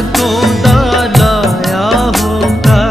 ਲਾਇਆ ਹੋਗਾ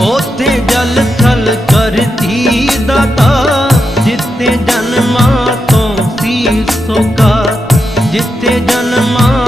ਉਥੇ ਜਲ ਥਲ ਕਰਦੀ ਦਾਤਾ ਜਿੱਤੇ ਜਨਮਾਂ ਤੋਂ ਸੀਸ ਸੋਕਾ ਜਿੱਤੇ ਜਨਮਾਂ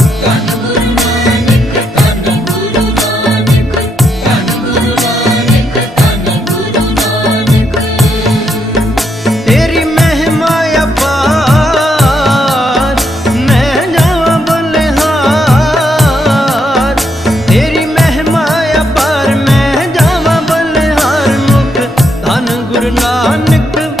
கொண்டு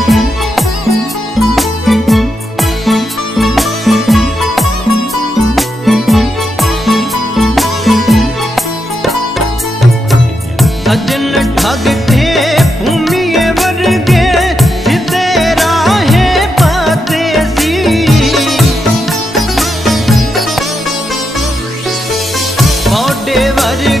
देवर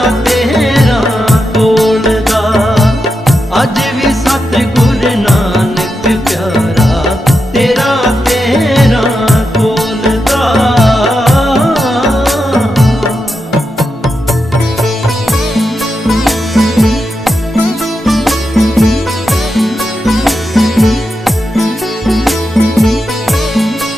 amante.